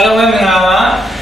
အားလုံးပဲမင်္ဂလာပါ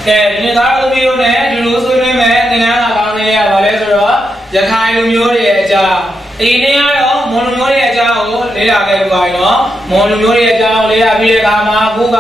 ကဲဒီနေ့သားတို့သမီးတို့နဲ့ဒီလိုဆွေးနွေးမယ်သင်ခန်းစာကောင်းလေးရပါလဲဆိုတော့ရခိုင်လူမျိုးတွေရဲ့အကြောင်းဒီနေ့ကတော့မွန်လူမျိုးတွေရဲ့အကြောင်းကိုလေ့လာခဲ့ပြီးပါပြီနော်မွန်လူမျိုးတွေရဲ့အကြောင်းကိုလေ့လာပြီးတဲ့အခါမှာအခုက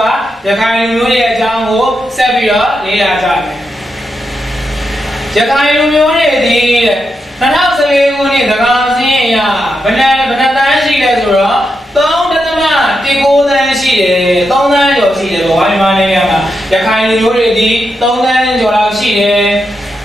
ရခိုင်လူမျိုးတွေရဲ့အကြောင်းကိုဆက်ပြီးတော့လေ့လာကြမယ်ရခိုင်လူမျိုးတွေဒီ2014ခုနှစ်သက္ကရာစင်းအရဘယ်နှဘယ်နှတန်းရှိလဲဆိုတော့3.19တန်းရှိတယ်3တန်းကျော်ရှိတယ်ဗောဝိုင်းမနိုင်ငံမှာ ရခိုင်လူမျိုးတွေဒီ3တန်းကျော်လောက်ရှိတယ်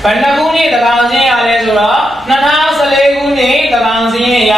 ဘယ်နှခုနှစ်သက္ကရာစင်းရလဲဆိုတော့2014ခုနှစ်သက္ကရာစင်းရ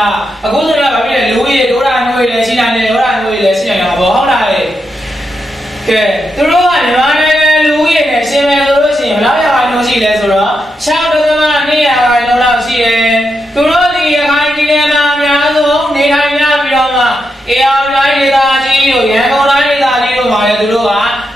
အခုဆိုတော့ဗာပြည့်လူကြီးဒေါရနှွေးလည်းရှိနိုင်တယ်ဒေါရနှွေးလည်းရှိနိုင်တယ်ဗောဟုတ်လားကဲသူတို့ကမြန်မာနိုင်ငံလူကြီးနဲ့ရှင်မယ်ဆိုလို့ရှိရင်ဘယ်လောက်ရခိုင်လို့ရှိလဲဆိုတော့6.2ရာခိုင်နှုန်းလောက်ရှိတယ်သူတို့ဒီရခိုင်ပြည်နယ်မှာအများဆုံးနေထိုင်ကြပြီးတော့မှအေယာတိုင်းဒေသကြီးတို့ရန်ကုန်တိုင်းဒေသကြီးတို့မှာလည်းသူတို့က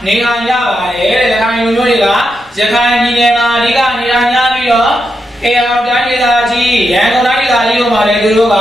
နေထိုင်ကြ ပါတယ်တဲ့ရခိုင်လူမျိုးတွေကရခိုင်ပြည်နယ်မှာအဓိကနေထိုင်ကြပြီးတော့အေယာတိုင်းဒေသကြီးရန်ကုန်တိုင်းဒေသကြီးတို့မှာလည်းသူတို့က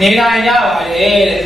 နေထိုင်ကြပါတယ်တဲ့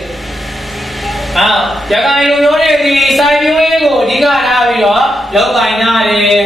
အာရခိုင်လူမျိုးတွေဒီစိုက်ပျိုးရေးကိုအဓိကထားပြီးတော့လုပ်ကိုင်ကြတယ်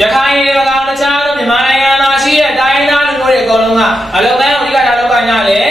ရခိုင်တွေကတခြားသောမြန်မာနိုင်ငံမှာရှိတဲ့တိုင်းဒေသလူမျိုးတွေအကုန်လုံးကအလုပ်ကိုင်းကိုအဓိကထားလုပ်ကိုင်ကြတယ်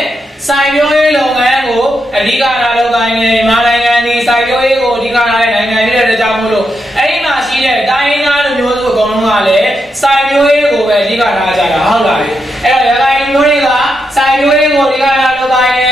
စိုက်ပျိုးရေးလုပ်ငန်းကိုအဓိကထားလုပ်ကိုင်နေမြန်မာနိုင်ငံဒီစိုက်ပျိုးရေးကိုအဓိကထားတဲ့နိုင်ငံဖြစ်တဲ့ကြောင့်မို့လို့အဲ့ဒီမှာရှိတဲ့တိုင်းဒေသလူမျိုးစုအကုန်လုံးကလည်း စိုက်ပျိုးရေးကိုပဲအဓိကထားကြတာဟုတ်လားအဲ့တော့ရခိုင်လူမျိုးတွေကစိုက်ပျိုးရေးကိုအဓိကထားလုပ်ကိုင်နေ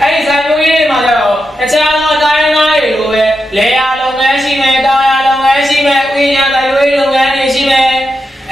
အဲ့ဒီစိုက်ပျိုးရေးတွေမှာကျတော့တခြားသောတိုင်းဒေသတွေလိုပဲလေယာလုပ်ငန်းရှိမယ်တောင်ယာလုပ်ငန်းရှိမယ်ဥယျာဉ်စိုက်ပျိုးရေးလုပ်ငန်းတွေရှိမယ်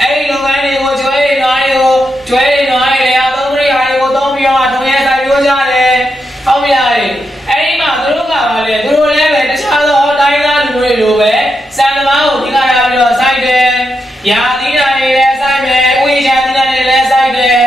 အဲ့ဒီလုပ်ငန်းတွေကိုကျွဲတွေနွားတွေကိုကျွဲတွေနွားတွေလေယာသုံးတွေဟာတွေကိုသုံးပြီးတော့ထုံရဲစိုက်ပျိုးကြတယ်ဟုတ်ပြီလားအဲ့ဒီမှာသူတို့ကပါလေသူတို့လည်းပဲတခြားသောတိုင်းဒေသလူတွေလိုပဲစံသမားကိုအဓိကထားပြီးတော့စိုက်တယ်ယာသီးတာတွေလည်းစိုက်မယ်ဥယျာဉ်သီးတာတွေလည်းစိုက်တယ်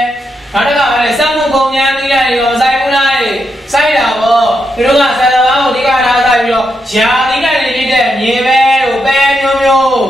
နောက်တစ်ခါပါလေစက်မှုကုန်ညာသီးတာတွေရောစိုက်ဘူးလားစိုက်တာပေါ့သူတို့ကစံသမားကိုအဓိကထားစိုက်ပြီးတော့ယာသီးတာတွေဖြစ်တဲ့မြေပဲတို့ပဲမျိုးမျိုး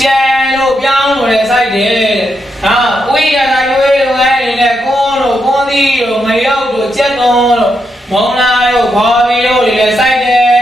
ကြံလို့ပြောင်းလို့လည်းစိုက်တယ်တဲ့ဟာဥယျာဉ်ဆိုင်ဝေးလုပ်ငန်းတွေနဲ့ကွန်းတို့ကွန်းသီးတို့မရုပ်တို့ကြက်သွန်တို့မုံလာတို့ခေါ်မီတို့တွေလည်းစိုက်တယ်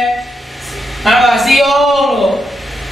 ဟာပါစီအောင်တို့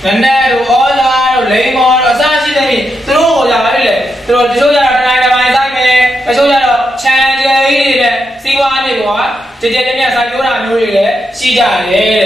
နနက်တို့ဩဇာတို့လိန်မော်တို့အစရှိတဲ့ပြီသူတို့ဟိုကြပါပြီလေသူတို့တချို့ကြတော့တနိုင်တပိုင်းစိုက်မယ်တချို့ကြတော့ခြံကျဲကြီးတွေနဲ့စီးပွားတွေ ကွာကြကြကြကြစိုက်ကြိုးတာမျိုးတွေလည်းရှိကြတယ်တဲ့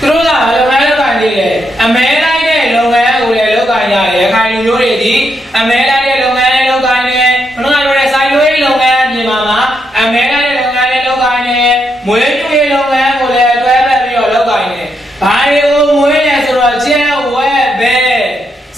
သူတို့ကလုပ်ငန်းလုပ်ကိုင်နေတယ်အမဲလိုက်တဲ့လုပ်ငန်းကိုလည်းလုပ်ကိုင်ရတယ်ရခိုင်လူမျိုးတွေဒီအမဲလိုက်တဲ့လုပ်ငန်းလည်းလုပ်ကိုင်နေဘုရားပြောတဲ့စိုက်ပျိုးရေးလုပ်ငန်းပြင်မှာမှာအမဲလိုက်တဲ့လုပ်ငန်းလည်းလုပ်ကိုင်နေမွေးမြူရေးလုပ်ငန်းကိုလည်းတွဲဖက်ပြီးတော့လုပ်ကိုင်နေဘာတွေကိုမွေးနေဆိုတော့ကျဲဝဲဘဲ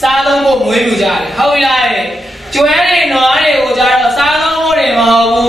စားသုံးဖို့မွေးမြူကြတယ်ဟုတ်ပြီလားကျွဲတွေနွားတွေကိုကြတော့စားသုံးဖို့တွေမဟု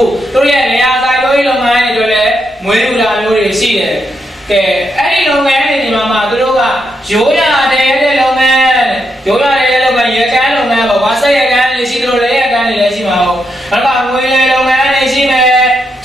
တ်ဘူးတို့ရဲ့နေရာစိုက်ပျိုးရေးလုပ်ငန်းတွေလည်းမွေးမြူတာမျိုးတွေရှိတယ်ကဲအဲ့ဒီလုပ်ငန်းတွေဒီမှာမှသူတို့ကရိုးရာတဲ့တဲ့လုပ်ငန်းရိုးရာတဲ့လုပ်ငန်းရေကန်းလုပ်ငန်းပေါ့ဘာဆက်ရကန်းတွေရှိသလိုလေရကန်းတွေလည်းရှိမှာဟုတ်နောက်ကငွေလေလုပ်ငန်းတွေရှိမယ်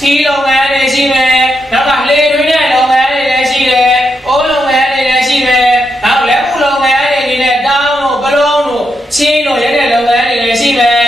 ထီးလုပ်ငန်းတွေရှိမယ်နောက်ကလေတွင်းတဲ့လုပ်ငန်းတွေလည်းရှိတယ်အိုးလုပ်ငန်းတွေလည်းရှိမယ်နောက်လက်မှုလုပ်ငန်းတွေဒီနဲ့တောင်းတို့ပလုံးတို့ချင်းတို့ရဲတဲ့လုပ်ငန်းတွေလည်းရှိမယ်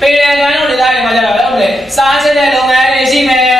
ပေရကန်းတို့ဒေသတွေမှာကျတော့ဘယ်လိုလဲစားစတဲ့လုပ်ငန်းတွေရှိမယ်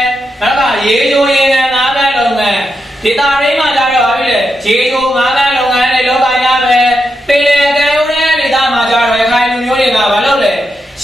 နောက်ကရေချိုးရေကန်သားတဲ့လုပ်ငန်း ဒေတာရင်းမှာကြတော့ပြီလေရေချိုငါးကန်းလုပ်ငန်းတွေလုပ်ကိုင်ရမယ်ပင်လယ်ကံရုံးတဲ့ဒေတာမှာကြတော့ရခိုင်လူမျိုးတွေကဘာလုပ်လဲ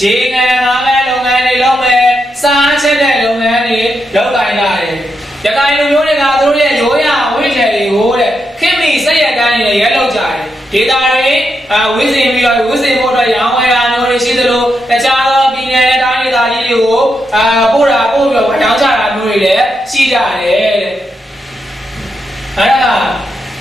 ရေငယ်ငါးကန်းလုပ်ငန်းတွေလုပ်မယ်စားချက်တဲ့လုပ်ငန်းတွေလုပ်ကိုင်ရတယ်ရခိုင်လူမျိုးတွေကသူတို့ရဲ့ရိုးရာဝိထည်တွေကိုတဲ့ခင်မီစက်ရကန်းတွေရဲလုပ်ကြတယ်ဒေတာတွေအဝိစင်ပြီးတော့ဝိစင်ဖို့အတွက်ရောင်းဝယ်တာမျိုးတွေရှိသလိုတခြားသောပြည်နယ်နဲ့တိုင်းဒေသကြီးတွေကိုအာပို့တာပို့ပြီးတော့ရောင်းကြတာမျိုးတွေလည်းရှိကြတယ်တဲ့အဲ့ဒါ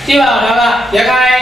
ကြည့်ပါဦးဒါကရခိုင်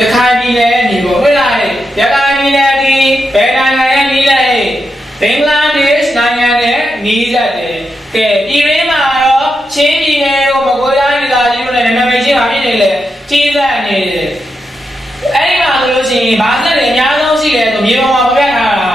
ရခိုင်ပြည်နယ်နေပေါ့ဟုတ်လားရခိုင်ပြည်နယ်ဒီဘယ်နိုင်ငံရဲ့နီးလဲဘင်္ဂလားဒေ့ရှ်နိုင်ငံနဲ့နီးစပ်တယ်ကဲပြည်ရင်းမှာတော့ချင်းပြည်နယ်ကိုမကွေးတိုင်းဒေသကြီးတို့နဲ့နာမည်ချင်းပါဖြစ်နေလေကြီးစပ်နေတယ်အဲ့ဒီမှာဆိုလို့ရှိရင်ဘာသက်တွေအများဆုံးရှိတယ်ဆိုမြေပေါ်မှာပြပြထားတာ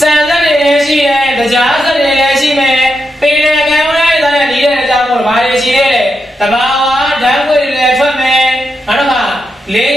စံသက်တွေလည်းရှိတယ်ကြားသက်တွေလည်းရှိမယ်ပင်လယ်ကမ်းရိုးတိုင်းနဲ့နီးတဲ့အကြောင်းကိုဘာတွေရှိလဲတဘာဝဓာတ်ခွေတွေလည်းထွက်မယ်နောက်တော့လေ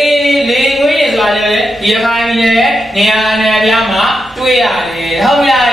လေခွေးတွေဆိုတာလည်းဒီ ရခိုင်ပြည်နယ်နေရာနယ်ပြားမှာတွေ့ရတယ်ဟုတ်ပြီလား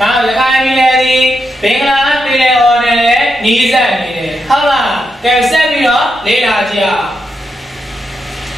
ဒါရခိုင်ပြည်နယ်ဒီဘင်္ဂလားပြည်နယ်ဟော်နဲ့လည်းနီးစပ်နေတယ်ဟုတ်လားကဲဆက်ပြီးတော့လေ့လာကြည့်အောင်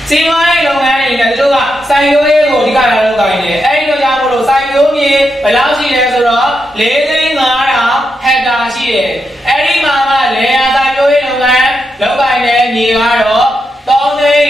စီမံရေးလုပ်ငန်းတွေနဲ့တို့ကစိုက်ပျိုးရေးကိုအဓိကထားလုပ်ကိုင်နေအဲ့ဒီတော့ကြောင့်မလို့စိုက်ပျိုးမြေဘယ်လောက်ရှိလဲဆိုတော့၄သိန်း5000ဟက်တာရှိတယ်အဲ့ဒီမှာမှလေယာစိုက်ပျိုးရေးလုပ်ငန်းလုပ်ကိုင်တဲ့မြေကတော့3သိန်း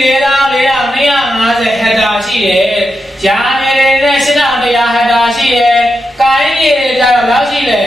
4450ဟက်တာရှိတယ်။ရာနယ်တွေနဲ့8100ဟက်တာရှိတယ်။ကိုင်းမြေတွေကျတော့ဘယ်လောက်ရှိလဲ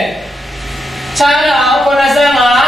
။ချမ်းအောင်85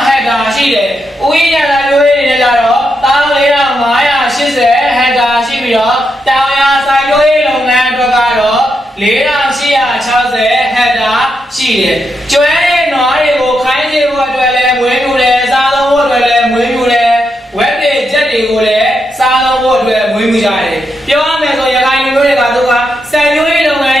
ဟက်တာရှိတယ်။ဥယျာဉ်လာမျိုးတွေနဲ့ကျတော့14580ဟက်တာရှိပြီးတော့တောင်ယာစိုက်ပျိုးရေးလုပ်ငန်းအတွက်ကတော့4860ဟက်တာရှိတယ်။ကျွဲတွေနွားတွေကိုခိုင်းစေဖို့အတွက်လည်းမွေးမြူတယ်၊စားသုံးဖို့အတွက်လည်းမွေးမြူတယ်။ဝက်တွေကြက်တွေကိုလည်းစားသုံးဖို့အတွက်မွေးမြူကြတယ်။ပြောရမယ်ဆိုရခိုင်လူမျိုးတွေကသူကစိုက်ပျိုးရေးလုပ်ငန်း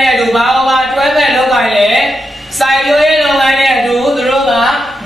ရဲ့သူဘာလို့မှတွဲဖက်လုပ်ကိုင်လဲ။စိုက်ပျိုးရေးလုပ်ငန်းရဲ့အတူသူတို့က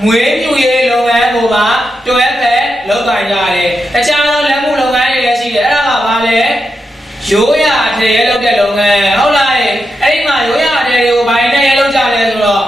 မွေးမြူရေးလုပ်ငန်းကိုပါတွဲဖက်လုပ်ကိုင်ကြတယ်။တခြားသောလက်မှုလုပ်ငန်းတွေလည်းရှိတယ်။အဲ့ဒါကဘာလဲ။ ရိုးရာထည့်ရဲလုပ်တဲ့လုပ်ငန်းဟုတ်လားအဲ့ဒီမှာရိုးရာထည့်တွေကိုဘိုင်းထည့်ရဲလုပ်ကြလဲဆိုတော့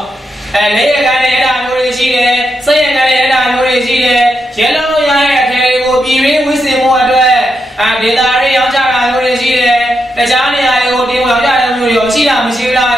အဲလက်ရကန်းနဲ့အဲ့ဒါမျိုးတွေရှိတယ်စိတ်ရကန်းနဲ့အဲ့ဒါမျိုးတွေရှိတယ်ရဲလုံးလို့ရတဲ့အထည်တွေကိုပြည်ရင်းဝစ်စင်မှုအတွက်အာဒေတာတွေရောင်းချတာမျိုးတွေရှိတယ်တခြားနေရာတွေကိုတင်ပေါ်ကြတဲ့မျိုးတွေရောရှိတာမရှိဘူးလား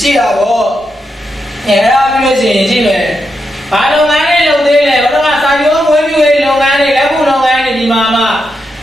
ရှိတာပေါ့အဲအဲ့ဒါပြီးလို့ရှိရင်ရှိမယ်ဘာလုပ်ငန်းတွေလုပ်သေးလဲဘယ်တော့မှစာချုပ်မွေးမြူရေးလုပ်ငန်းတွေလက်မှုလုပ်ငန်းတွေဒီမှာမှ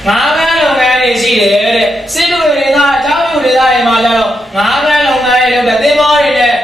ငါးပန်းလုပ်ငန်းတွေရှိတယ်တဲ့စစ်တွေတွေကအကြောင်းယူတွေသားတွေမှာကျတော့ ငါးပန်းလုပ်ငန်းတွေလုပ်တဲ့သင်္ဘောတွေနဲ့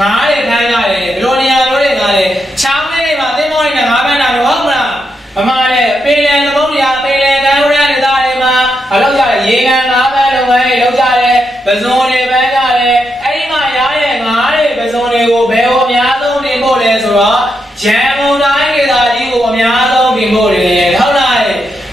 ငါးတွေခိုင်းရတယ်ဘယ်လိုနေရာမျိုးတွေငါးတွေချောင်းလေးတွေမှာသင်္ဘောတွေနဲ့ငါးပန်းတာတော့ဟုတ်မလားမမနဲ့ပင်လယ်သမုဒ္ဒရာပင်လယ်ကမ်းရိုးတန်းဒေသတွေမှာအလုပ်ကြတယ်ရေကန်ငါးပန်းလုပ်ငန်းတွေလုပ်ကြတယ်ပဇွန်တွေပန်းကြတယ်အဲ့ဒီမှာရတဲ့ငါးတွေပဇွန်တွေကိုဘယ်ဟောအများဆုံးတင်ဖို့လဲဆိုတော့ရန်ကုန်တိုင်းဒေသကြီးကိုအများဆုံးတင်ဖို့တယ်ဟုတ်လား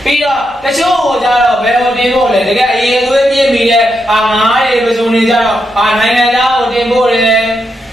ပြီးတော့တချို့ဟိုကြတော့ဘယ်ဟိုတင်ဖို့လဲတကယ်အရေးသွေးပြင်းပြီးတဲ့အာငါးတွေပဇွန် တွေကြတော့အာနိုင်ငံသားကိုတင်ဖို့တယ်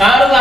နောက်တော့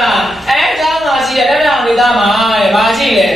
အဲအကြောင်းမှာရှိတဲ့လက်တောင်ဒေသမှာတဲ့ဘာရှိလဲ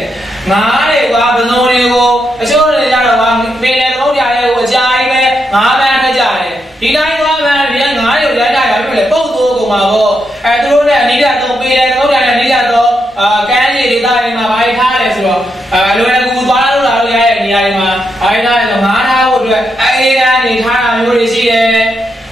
ငါးတွေကပဇွန်တွေကိုအချို့တွေကြတော့ပင်လယ်သမုဒ္ဒရာရဲ့ကိုအကြာကြီးပဲငါးပန်းထွက်ကြတယ်ဒီတိုင်းသွားပန်းဒီကငါးတွေကိုလိုက်တာပြီးလေပုတ်သိုးကုန်မှာပေါ့အဲသူတို့နဲ့အနိဒတ်သုံးပင်လယ်သမုဒ္ဒရာနဲ့အနိဒတ်သုံးအာကမ်းခြေဒေသတွေမှာဘာတွေထားလဲဆိုတော့အဲလိုလည်းကူသွားလို့လာလို့ရတဲ့နေရာတွေမှာဘာတွေထားလဲဆိုငါးထားဖို့အတွက်အေးကနေထားတာမျိုးတွေရှိတယ်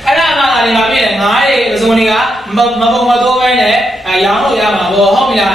အဲ့ဒါမှလာနေမှာပြင်ငါးတွေပဇွန်တွေက မမပုံမသိုးပဲနဲ့ရောင်းလို့ရမှာပေါ့ဟုတ်ပြီလား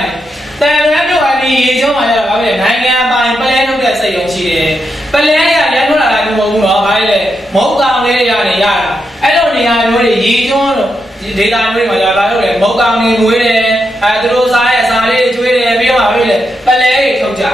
တန်ရမ်းတို့အဒီရေကျုံးမှာကျတော့ဗာပဲနိုင်ငံပိုင်ပလဲထုတ်တဲ့စိတ်ရုံရှိတယ်ပလဲတွေကရန်ထွက်လာတာမျိုးမဟုတ်ဘူးနော်ဗာလေမုတ်ကောင်လေးတွေကနေရတာအဲ့လိုနေရာမျိုးတွေရေကျုံးတော့ဒေတာမျိုးတွေမှာကျတော့ဗာလို့လေမုတ်ကောင်တွေမွေးတယ်အဲသူတို့စားရဲ့စားလေးတွေကျွေးတယ်ပြီးတော့ဗာပဲလေပလဲတွေထုတ်ကြ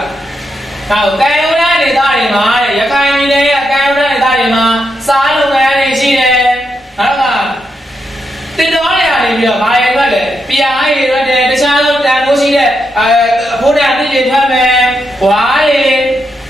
ဟောကံရုံးတဲ့ဒေတာတွေမှာတဲ့ရခိုင်ပြည်နယ်ရဲ့ကံရုံးတဲ့ဒေတာတွေမှာစားလုပ်ငန်းတွေရှိတယ်ဟုတ်လားတင်တော်ရနေပြီးတော့ဘာ ရရွက်လဲပြားရရွက်တယ်တခြားသောတန်ဖိုးရှိတဲ့အဲအဖို့တန်တစ်တွေထွက်မယ်ဝါးတွေ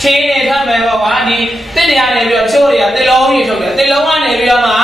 ထင်းတွေထွက်မယ်ပေါ့ကွာဒီတစ်တွေကနေပြီးတော့ချိုးတွေကတစ်လုံးကြီးထုတ်တယ်တစ်လုံးကနေပြီးတော့မှဘာ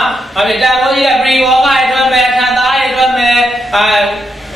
ဖြစ်တန်ဖိုးရှိတဲ့ပရီဝေါကတွေထွက်မယ်ခံသားတွေထွက်မယ်အဲ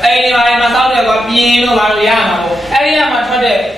အဲ့ဒီမှာမှာစောက်တယ်ကွာပြင်းလို့ဘာလို့ရမှာပေါ့အဲ့ဒီကမှထွက်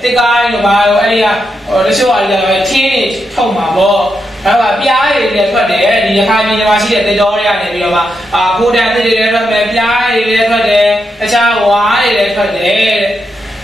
တဲ့တစ်ကားတွေလို့ဘာလို့အဲ့ဒီကဟိုတချို့ဟာတွေကျတော့ထင်းတွေထုတ်မှာပေါ့အဲ့ဒါပြားရည်တွေထွက်တယ်ဒီရခိုင်ပြည်နယ်မှာရှိတဲ့တေတော်တွေကနေပြီးတော့မှအာဖိုတန်တွေလည်းထွက်မယ်ပြားရည်တွေလည်းထွက်တယ်တခြားဝါးတွေလည်းထွက်တယ်တဲ့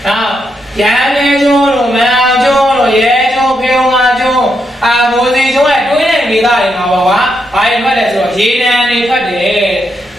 နောက်ရန်မဲကျွန်းတို့မန်အောင်ကျွန်းတို့ရဲကျွန်းဖေုံငါကျွန်းအာမိုးစီကျွန်းရဲ့တွင်းတဲ့ဒေသတွေမှာပေါ့ကွာဘာတွေထွက်တယ်ဆိုတော့ရေနံတွေထွက်တယ်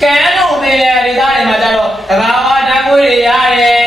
ကမ်းတို့ပင်လယ်ဒေသတွေမှာကျတော့တဘာဝတန်းခွေးတွေရတယ်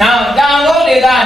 နောက်တောင်ကု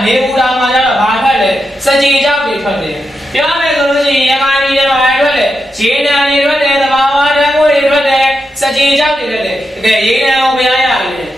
န်းဒေသနေပူတောင်မှာကျတော့ဘာထွက်လဲစကြည်ကြောက်တွေထွက်တယ်ပြောမယ်ဆိုလို့ရှိရင်ရခိုင်ပြည်နယ်မှာထွက်တယ်ရေနံတွေထွက်တယ်တဘာဝတန်းခွေးတွေထွက်တယ်စကြည်ကြောက်တွေထွက်တယ်တကယ်ရေနံကိုမရရတယ်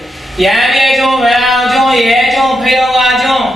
ရန်ပြေကျွန်းမန်အောင်ကျွန်းရဲကျွန်းဖေုံငါကျွန်း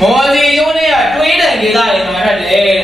မော်စီကျွန်းတွေကတွေးတဲ့ဒေသတွေမှာထွက်တယ်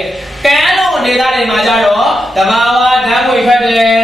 ကမ်းလုံးဒေသတွေမှာကျတော့တဘာဝဓာတ်ငွေထွက်တယ်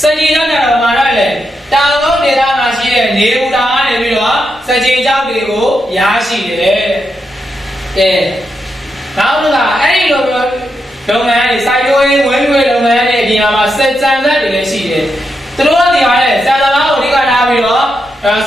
စကြည်ကြောက်ကတော့မှာထွက်တယ်တောင်ကုန်းဒေသမှာရှိတဲ့နေဦးတောင်ကနေပြီးတော့စကြည်ကြောက်တွေကိုရရှိတယ် ကဲနောက်တစ်ခါအဲ့ဒီလိုမျိုးလုပ်ငန်းတွေစိုက်ပျိုးရေးဝင်းကျွေးလုပ်ငန်းတွေအပြင်မှာစက်စံသက်တွေလည်းရှိတယ်သူတို့ကဒီမှာလေစံသမားကိုအဓိကထားပြီးတော့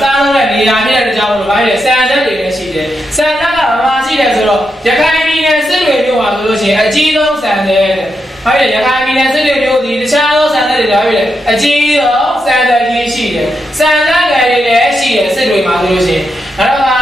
စားလို့တဲ့နေရာဖြစ်တဲ့အကြောင်းလို့ဘာလဲစံသက်တွေလည်းရှိတယ်စံသက်ကဘာမှရှိတယ်ဆိုတော့ရခိုင်ပြည်နယ်စစ်တွေမြို့မှာဆိုလို့ရှိရင်အကြီးဆုံးစံသက်တဲ့ဟုတ်တယ်ရခိုင်ပြည်နယ်စစ်တွေမြို့ဒီတခြားသောစံသက်တွေဒါပဲလေအကြီးဆုံးစံသက်ကြီးရှိတယ်စံသက်တွေလည်းရှိတယ်စစ်တွေမှာဆိုလို့ရှိရင်အဲ့တော့စံ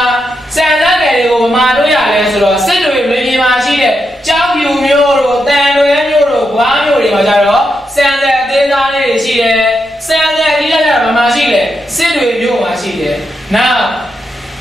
ဆန်လက်ငယ်တွေကိုမာတို့ရလဲဆိုတော့စစ်တွေမြေပြင်မှာရှိတဲ့ကြောက်ပြူမျိုးတို့တန်တွေမျိုးတို့ဘွားမျိုးတွေမှာကြတော့ဆန်လက်အသေးစားလေးတွေရှိတယ်ဆန်လက်အကြီးကကြတော့မမရှိတယ်စစ်တွေမျိုးမှာရှိတယ်နောက်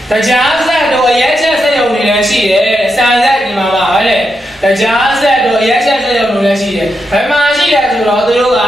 တရားဆက်တို့ရဲချက်စရုံတွေလည်းရှိတယ်ဆန်လက်ဒီမှာပါဟုတ်လေတရားဆက်တို့ရဲချက်စရုံတွေလည်းရှိတယ်ဘယ်မှာရှိတယ်ဆိုတော့သူတို့က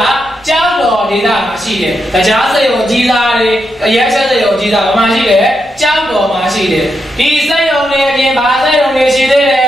ကြောက်တော်ဒေသမှာရှိတယ်တရားစရုံကြီးသားတွေရဲချက်စရုံကြီးသားဘာမှရှိတယ်ကြောက်တော်မှာ ရှိတယ်ဒီစက်ရုံတွေအပြင်ဘာစက်ရုံတွေရှိသေးလဲ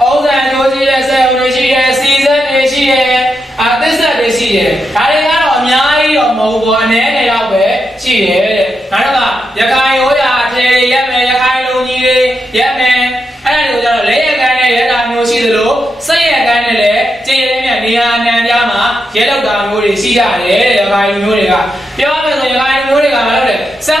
ဥစ္စာကြိုးကြီးတဲ့စက်ရုံတွေရှိတယ်စီစက်တွေရှိတယ်အသစ္စာတွေရှိတယ်ဒါတွေကတော့အများကြီးတော့မဟုတ်ဘူးအနေနဲ့တော့ပဲရှိတယ်တဲ့နောက်တော့ရခိုင်ရိုးရာအထေရက်မယ်ရခိုင်လူကြီးတွေရက်မယ်အဲ့ဒါလိုကြတော့လက်ရကန်နဲ့ရဲတာမျိုးရှိသလိုစိတ်ရကန်နဲ့လည်းကြည်ရဲမြတ်နေရာအနှံပြားမှာရဲလောက်တာမျိုးတွေရှိကြတယ်တဲ့ရခိုင်လူမျိုးတွေကပြောမယ်ဆိုရခိုင်လူမျိုးတွေကမလုပ်တယ်စက်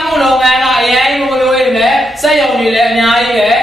မှုလုပ်ငန်းကအရင်မျိုးမျိုးတွေနဲ့စက်ရုံတွေ လည်းအများ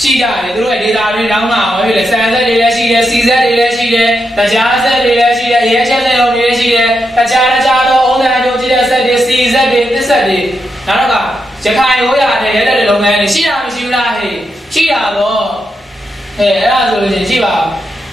ကြီးပဲရှိကြတယ်သူတို့ရဲ့ဒေတာတွေတောင်းတာဘာဖြစ်လဲဆန်ဆက်တွေလည်းရှိတယ်စီဆက်တွေလည်းရှိတယ်တရားဆက်တွေလည်းရှိတယ်ရဲချက်ဆက်ရုံတွေလည်းရှိတယ်တခြားတခြားသောအုံးစံကြိုးကြည့်တဲ့ဆက်တွေစီဆက်တွေသစ္ဆက်တွေနောက်တော့ကရခိုင်ရိုးရာတဲ့ရဲတဲ့လုပ်ငန်းတွေရှိတာမရှိဘူးလားဟေးရှိတာတော့အဲအဲ့ဒါဆိုလို့ရှိရင်ကြည့်ပါ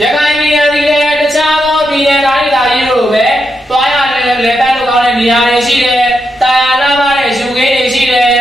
ရခိုင်ပြည်နယ်ဒီလေတခြားသောပြည်နယ်တိုင်းဒေသကြီးတို့ပဲသွားရတယ်လေပတ်လို့ကောင်းတဲ့နေရာတွေရှိတယ်တာယာနာမတဲ့ယူကင်းတွေရှိတယ်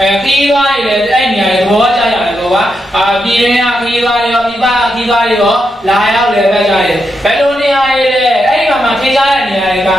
အဲခီး သွားတွေလည်းအဲ့နေရာတွေဘောကြရတယ်ကောပါအာပြည်တွင်းကခီးသွားတွေရောပြည်ပခီးသွားတွေရောလာရောက်လည်းပဲကြရတယ်ဘယ်လိုနေရာတွေလဲအဲ့ဒီမှာမှထင်ရှားတဲ့နေရာတွေက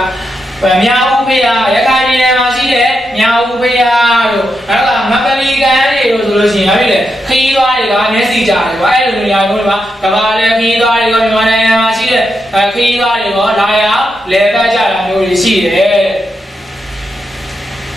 မြောက်ဦးဖေးရရခိုင်ပြည်နယ်မှာရှိတဲ့မြောက်ဦးဖေးရတို့အဲ့ဒါကမပလီကန်တွေတို့ဆိုလို့ရှိရင်ဟာပြီလေခီးသွားတွေကမျက်စိကြတယ်ဗျအဲ့လိုနေရာမျိုးတွေမှာကဘာလဲခီးသွားတွေကမြန်မာနိုင်ငံမှာရှိတဲ့ခီးသွားတွေရောလာရောက်လဲပတ်ကြတာမျိုးတွေရှိတယ်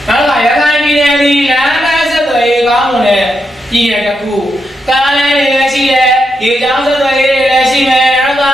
နောက်ကရခိုင်ပြည်နယ်ဒီလမ်းပန်းဆ က်သွယ်ရေးကောင်းမွန်တဲ့ပြည်နယ်တစ်ခုကားလမ်းတွေလည်းရှိတယ်ရေချောင်းဆက်သွယ်ရေးတွေလည်းရှိမယ်နောက်က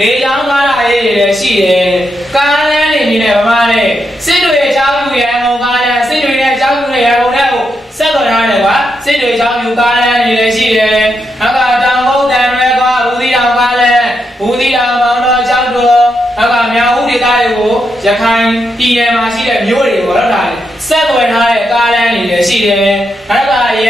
လေချောင်းကားလာရေးတွေလည်းရှိတယ်ကားလမ်းတွေမြင်တယ်ဗမာနဲ့စစ်တွေအကြောင်းပြုရန်ကုန်ကားလမ်းစစ်တွေနဲ့အကြောင်းပြုရန်ကုန်နဲ့ကိုဆက်သွယ်ရတယ်ကွာစစ်တွေအကြောင်းပြုကားလမ်းတွေလည်းရှိတယ်နောက်ကတောင်ဘုတ်တန်ရဲကွာဘူးသီတောင်ကားလမ်းဘူးသီတောင်ပေါင်းတော့ကြောက်တော်နောက်ကမြောက်ဦးဒေသတွေကိုရခိုင်ပြည်နယ်မှာရှိတဲ့မြို့တွေကိုတော့ဒါဆက်သွယ်ထားတဲ့ကားလမ်းတွေလည်းရှိတယ်။နောက်ကရ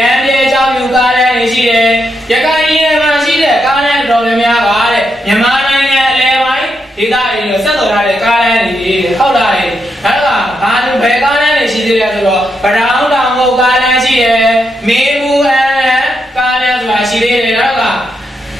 န်ပြေချောင်းယူကားလမ်းတွေရှိတယ်။ရခိုင်ပြည်နယ်မှာရှိတဲ့ကားလမ်းတော်များများကတဲ့မြန်မာနိုင်ငံအလဲပိုင်းဒေသတွေဆက်သွယ်ထားတဲ့ကားလမ်းတွေဟုတ်လား။နောက်ကဘာလို့ဘယ်ကားလမ်းတွေရှိသေး လဲဆိုတော့ဗရောင်းတောင်ဘုတ်ကားလမ်းရှိတယ်။မေဘူးအန်ကားလမ်းဆိုတာရှိသေးတယ်နောက်က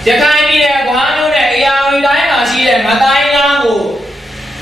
ရခိုင်ပြည်နယ်ကွာမြို့နယ်အရာဝတီတိုင်းမှာရှိတဲ့မတိုင်းလမ်းကို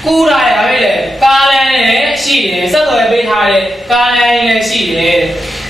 ကူးထားရပါလေကားလမ်းနဲ့ရှိတယ်ဆက်သွယ်ပေးထားတဲ့ကားလမ်းလည်းရှိတယ်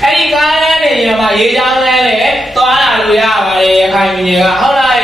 အဲ့ဒီကားလမ်းတွေညမှာရေချောင်းလမ်းလည်းသွားလာလို့ရပါတယ်ရခိုင်ပြည်နယ်ကဟုတ်လား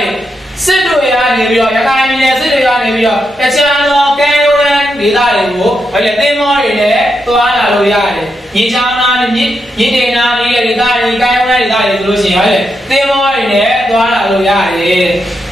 စစ်တွေရနေပြီးတော့ရခိုင်ပြည်နယ်စစ်တွေရနေပြီးတော့တခြားသောကဲဝန်း ဒေသတွေကိုဘာလဲသင်္ဘောတွေနဲ့သွားလာလို့ရတယ်ရေချောင်းနာမြင့်မြင့်တင်နာနေတဲ့ဒေသတွေကဲဝန်းဒေသတွေဆိုလို့ရှိရင်ဟာလေသင်္ဘောတွေနဲ့သွားလာလို့ရတယ်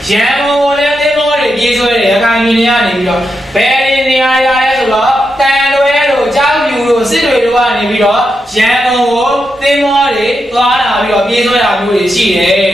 ရန်ကုန်ကိုလည်းသင်္ဘောတွေပြေးဆွဲတယ်ရခိုင်ပြည်နယ်ကနေပြီးတော့ဘယ်ဒီနေရာရလဲဆိုတော့တန်တွဲတို့ကြောက်ယူတို့စစ်တွေတို့ကနေပြီးတော့ရန်ကုန်ကိုသင်္ဘောတွေသွားလာပြီးတော့ပြေးဆွဲတာမျိုးတွေရှိတယ်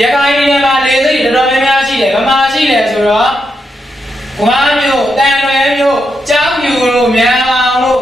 ရခိုင်ပြည်နယ်မှာလေစိတ်တော်တော်များများရှိတယ်ဗမာရှိတယ်ဆိုတော့ဝါမျိုးတန်တွဲမျိုးကြောက်ယူတို့မြန်အောင်တို့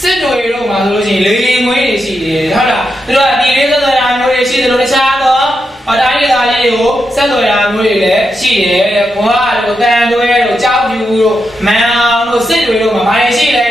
စစ်တွေတို့မှာဆိုလို့ရှိရင်လေလေငွေတွေရှိတယ်ဟုတ်လားသူတို့ကဒီလေးသက်သက်တာမျိုးတွေရှိတယ်လို့တခြားတော့အတိုင်းဒေသကြီးကို ဆက်သွယ်တာမျိုးတွေလည်းရှိတယ်တဲ့ဘွားတို့တန်တွဲတို့ကြောက်ပြူတို့မန်အောင်တို့စစ်တွေတို့မှာဘာတွေရှိလဲ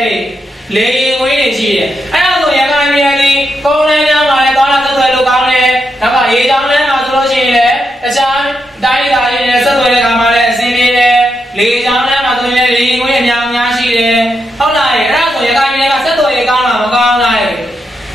လေရင်ဝေးတွေရှိတယ်အဲ့ဒါဆိုရခိုင်ပြည်နယ်ကြီးကုန်းလမ်းကြားမှာလည်းသွားလာဆက်သွယ်လို့ကောင်းတယ်နောက်ကရေချောင်းလမ်းမှာဆိုလို့ရှိရင်လည်းတခြားတိုင်းဒေသကြီးနဲ့ဆက်သွယ်တဲ့အခါမှာလည်းအဆင်ပြေတယ်လေချောင်းလမ်းမှာဆိုရင်လည်းလေရင်ဝေးအများအများရှိတယ်ဟုတ်လားအဲ့ဒါဆိုရခိုင်ပြည်နယ်ကဆက်သွယ်ရေးကောင်းလားမကောင်းလား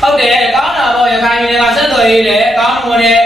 ဟုတ်တယ်ကောင်းတာပေါ့ရခိုင်ပြည်နယ်ကဆက်သွယ်ရေးလည်းကောင်းလို့လည်း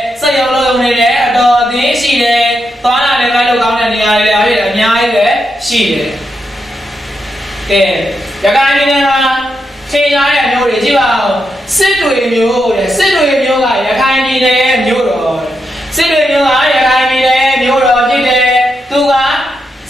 နေရာတွေလည်းအများကြီးပဲရှိတယ်။ကဲရခိုင်ပြည်နယ်မှာထင်ရှားတဲ့မျိုးတွေကြည့်ပါဦးစစ်တွေမျိုးတဲ့စစ်တွေမျိုးကရခိုင်ပြည်နယ်ရဲ့မျိုးတော်စစ်တွေမျိုးကရခိုင်ပြည်နယ်ရဲ့မျိုးတော်ဖြစ်တယ်။သူက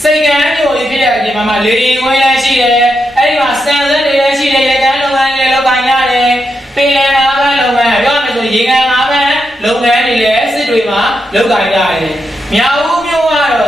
စိတ်ကမ်းမျိုးကြီးဖြစ်တဲ့အချိန်မှာလေရင်ခွဲလည်းရှိတယ်။အဲဒီမှာစံစက်တွေလည်းရှိတယ်ရကန်းလုပ်ငန်းတွေလုပ်ကိုင်ရတယ်။ပင်လယ်ငါးဘန်းလုပ်ငန်းပြောမယ်ဆိုရေကန်ငါးဘန်းလုပ်ငန်းတွေလည်းစစ်တွေမှာလုပ်ကိုင်ရတယ်။မြောက်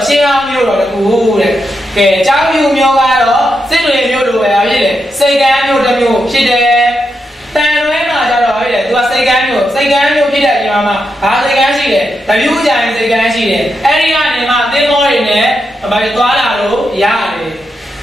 ဦးမျိုးကတော့ရှင်းအောင်မျိုးတော်တကူတဲ့။ကဲကြောင်းမျိုးမျိုးကတော့စစ်တွေမျိုးလိုပဲဖြစ်တယ်။စိတ်ကမ်းမျိုးတစ်မျိုးဖြစ်တယ်။တန်ရွဲမှာကျတော့ဟုတ်တယ်သူကစိတ်ကမ်းမျိုးစိတ်ကမ်းမျိုးဖြစ်တဲ့အချိန်မှာဘာစိတ်ကမ်းရှိတယ်တပြူးကြိုင်စိတ်ကမ်းရှိတယ်အဲ့ဒီကနေမှသင်းမောတွေနဲ့ဘာတွေသွားလာလို့ရတယ်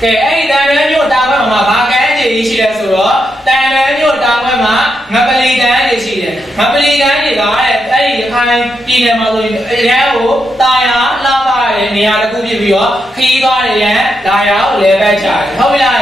ကဲအဲ့ဒီတန်ရွဲမျိုးတာဘက်မှာဘာကမ်းခြေကြီးရှိလဲဆိုတော့တန်ရွဲမျိုးတာဘက်မှာငပလီကမ်းတွေရှိတယ်ငပလီကန်တွေကတဲ့အဲ့ဒီရခိုင်ပြည်နယ်မှာဆိုရင်အဲကိုတာယာလှပ တဲ့နေရာတစ်ခုဖြစ်ပြီးတော့ခီးသွားတဲ့ရန်ဒါယာကိုလဲပတ်ကြတယ်ဟုတ်ပြီလား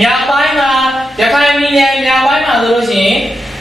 မြောက်ပိုင်းမှာရခိုင်ပြည်နယ်မြောက်ပိုင်းမှာဆိုလို့ရှိရင်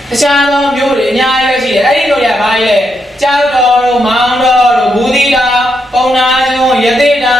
တခြားသောမြို့တွေအများကြီးပဲရှိတယ်အဲ့ဒီလိုရပါရဲ့ကြောက်တော်တို့မောင်တော်တို့ဘူးသီးတာပုံနာကျွန်းရသေးတာ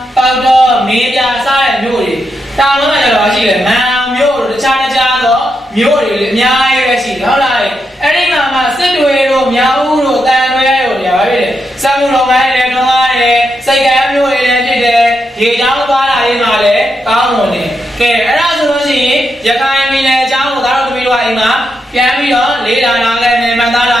ပေါတော့မေးပြစားတဲ့မြို့တွေတာလုံးကကျတော့ရှိတယ်မန်မြို့တို့တခြားတခြားသောမြို့တွေလည်းအများကြီးပဲရှိတယ်ဟုတ်လားအဲ့ဒီမှာမှစစ်တွေတို့မြောက်ဦးတို့တန်ရွဲတို့ညာပါပြီလေစံမှုတော်ကိုင်းလည်းတွန်းသွားတယ်စိတ်ကမ်းမြို့တွေလည်းဖြစ်တယ်ရေချောင်းသွားတာလေးမှလည်းကောင်းဝင်တယ်ကဲအဲ့ဒါဆိုလို့ရှိရင်ရခိုင်ပြည်နယ်အကြောင်းကိုသားတို့သမီးတို့ကအိမ်မှာပြန်ပြီးတော့လေးလာလာခဲ့မယ်မှတ်သားလာ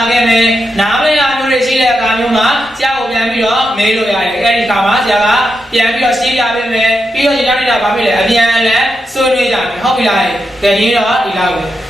ခဲ့မယ်နားမလည်တာမျိုးတွေရှိတဲ့အခါမျိုးမှာဆရာကိုပြန်ပြီးတော့မေးလို့ရတယ်အဲ့ဒီခါမှာဆရာကပြန်ပြီးတော့ရှင်းပြပေးမယ်ပြီးတော့ဒီနောက်နေ့တာဘာ ဖြစ်လဲအပြန်အလှန်ဆွေးနွေးကြမယ်ဟုတ်ပြီလားကဲဒီတော့ဒီလောက်ပဲ